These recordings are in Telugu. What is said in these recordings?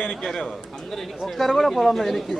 ఎనికారు ఒక్కరు కూడా పొలంలో వెనక్కి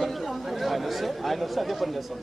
ఆయన వస్తే ఆయన వస్తే అదే పని చేస్తాం.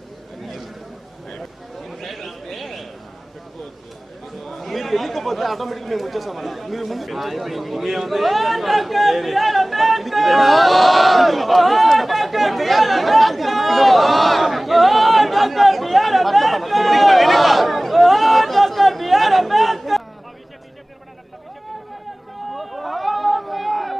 మీరు వెళ్ళిపోతే ఆటోమేటిక్ మేము వచ్చేసామన్నా మీరు ముందు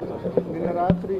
నిన్న రాత్రి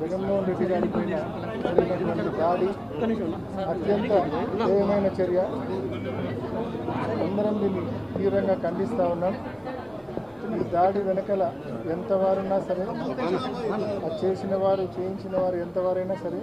జగన్మోహన్ రెడ్డి గారి పైన జరిగినటువంటి దాడి అత్యంత తీవ్రమైన చర్య? అందరం దీన్ని తీవ్రంగా ఖండిస్తూ ఉన్నాం. ఈ దాడి వెనకల ఎంతవారున్నా సరే అది చేసిన వారు చేయించిన వారు ఎంతవారైనా సరే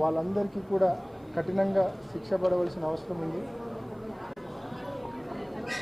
వాళ్ళందరికీ కూడా కఠినంగా శిక్ష పడవలసిన అవసరం ఉంది.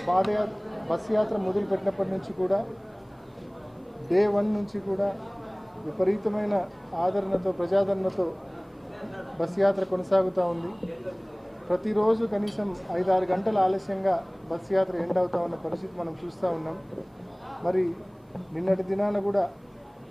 పాదయాత్ర బస్ యాత్ర మొదలుపెట్టినప్పటి నుంచి కూడా డే వన్ నుంచి కూడా విపరీతమైన ఆదరణతో ప్రజాదరణతో బస్ యాత్ర కొనసాగుతూ ఉంది. ప్రతిరోజు కనీసం ఐదారు గంటల ఆలస్యంగా బస్ యాత్ర ఎండ్ అవుతా ఉన్న పరిస్థితి మనం చూస్తూ ఉన్నాం. మరి నిన్నటి దినాన కూడా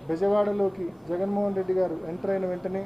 బెజవాడలోకి జగన్మోహన్ రెడ్డి గారు ఎంటర్ అయిన వెంటనే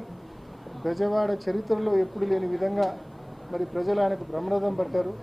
బెజవాడ చరిత్రలో ఎప్పుడు లేని విధంగా మరి ప్రజలు ఆయనకు బ్రహ్మరథం పట్టారు.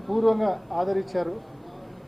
అపూర్వంగా ఆదరించారు.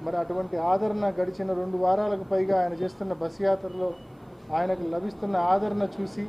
మరి అటువంటి ఆదరణ గడిచిన రెండు వారాలకు పైగా ఆయన చేస్తున్న బస్ యాత్రలో ఆయనకు లభిస్తున్న ఆదరణ చూసి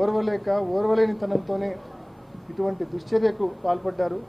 ఓర్వలేక ఓర్వలేనితనంతోనే ఇటువంటి దుశ్చర్యకు పాల్పడ్డారు.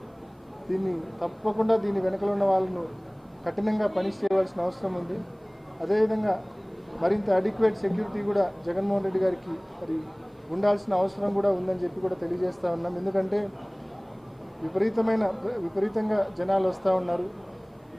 దీన్ని తప్పకుండా దీని వెనుకలో ఉన్న వాళ్ళను కఠినంగా పనిష్ చేయవలసిన అవసరం ఉంది. అదేవిధంగా మరింత అడిక్వేట్ సెక్యూరిటీ కూడా జగన్మోహన్ రెడ్డి గారికి మరి ఉండాల్సిన అవసరం కూడా ఉందని చెప్పి కూడా తెలియజేస్తూ ఉన్నాం. ఎందుకంటే విపరీతమైన విపరీతంగా జనాలు వస్తూ ఉన్నారు.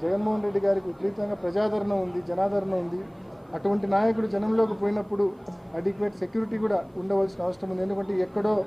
జగన్మోహన్ రెడ్డి గారికి విపరీతంగా ప్రజాదరణ ఉంది జనాదరణ ఉంది. అటువంటి నాయకుడు జనంలోకి పోయినప్పుడు అడిక్వేట్ సెక్యూరిటీ కూడా ఉండవలసిన అవసరం ఉంది. ఎందుకంటే ఎక్కడో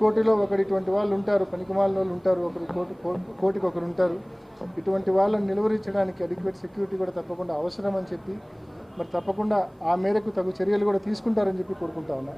కోటిలో ఒకరు ఇటువంటి వాళ్ళు ఉంటారు పనికిమాలిన వాళ్ళు ఉంటారు ఒకరు కోటి కో- కోటికి ఒకరు ఉంటారు. ఇటువంటి వాళ్ళని నిలువరించడానికి అడిక్వేట్ సెక్యూరిటీ కూడా తప్పకుండా అవసరం అని చెప్పి మరి తప్పకుండా ఆ మేరకు తగు చర్యలు కూడా తీసుకుంటారని చెప్పి కోరుకుంటా ఉన్నా.